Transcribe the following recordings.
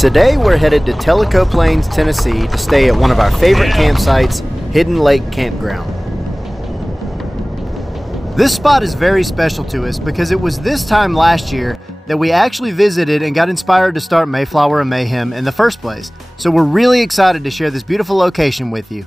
Today we're headed to Tellico Plains, Tennessee to stay at one of our favorite campsites, Hidden Lake Campground. This spot is very special to us because it was this time last year that we actually visited and got inspired to start Mayflower and Mayhem in the first place. So we're really excited to share this beautiful location with you.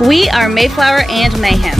We are Mayflower and Mayhem.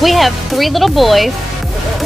We have three little boys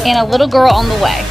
and a little girl on the way.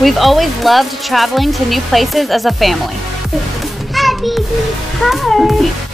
We've always loved traveling to new places as a family. Happy Hi.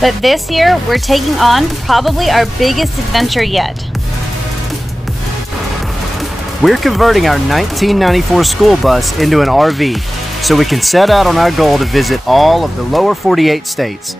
But this year, we're taking on probably our biggest adventure yet. We're converting our 1994 school bus into an RV so we can set out on our goal to visit all of the lower 48 states.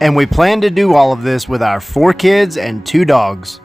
And we plan to do all of this with our four kids and two dogs.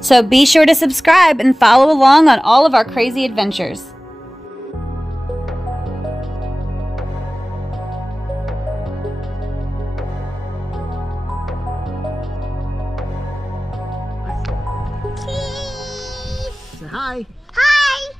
So be sure to subscribe and follow along on all of our crazy adventures. Hi. Hi.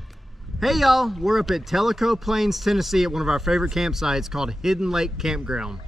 Hey y'all, we're up at Tellico Plains, Tennessee at one of our favorite campsites called Hidden Lake Campground.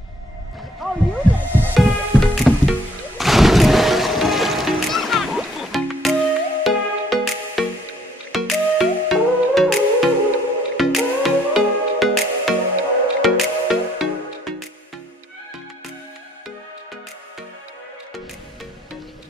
Oh, you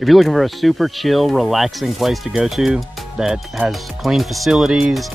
If you're looking for a super chill, relaxing place to go to that has clean facilities,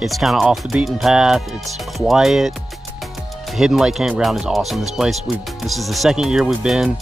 it's kind of off the beaten path, it's quiet. Hidden Lake Campground is awesome. This place, we this is the second year we've been,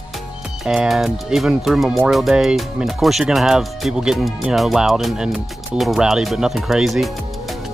and even through Memorial Day, I mean, of course, you're to have people getting, you know, loud and, and a little rowdy, but nothing crazy.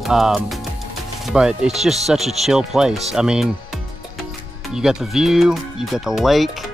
Um, but it's just such a chill place. I mean, you got the view, you got the lake,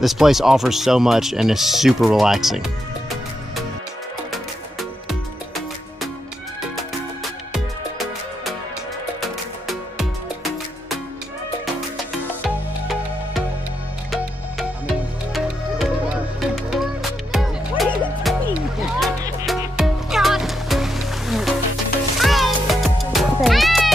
this place offers so much and is super relaxing.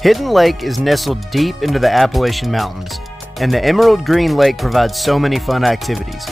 Hidden Lake is nestled deep into the Appalachian Mountains, and the Emerald Green Lake provides so many fun activities.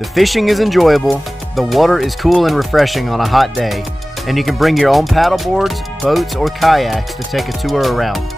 The fishing is enjoyable, the water is cool and refreshing on a hot day, and you can bring your own paddle boards, boats, or kayaks to take a tour around.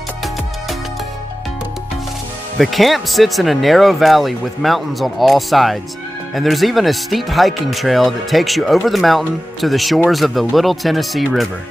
The camp sits in a narrow valley with mountains on all sides, and there's even a steep hiking trail that takes you over the mountain to the shores of the Little Tennessee River.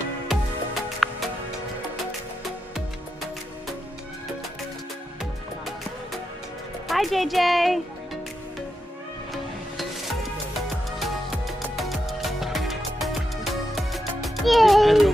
Hi, JJ. Yay.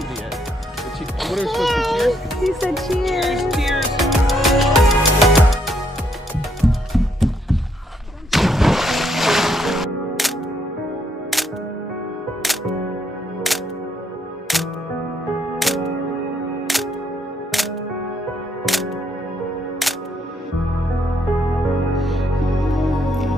What are we supposed to cheers? He said cheers. Cheers.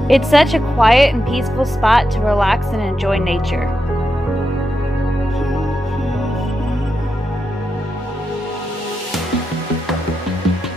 It's such a quiet and peaceful spot to relax and enjoy nature.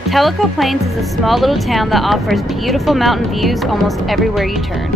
Tellico Plains is a small little town that offers beautiful mountain views almost everywhere you turn.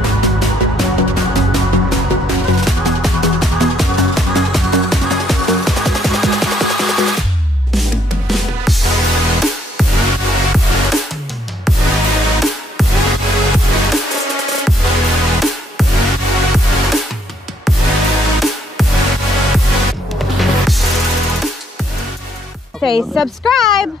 Say subscribe.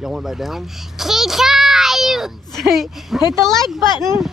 Y'all want back down? Good time. Say hit the like button.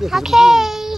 Okay.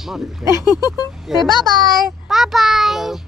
Say bye bye. Bye bye.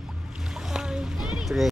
Three.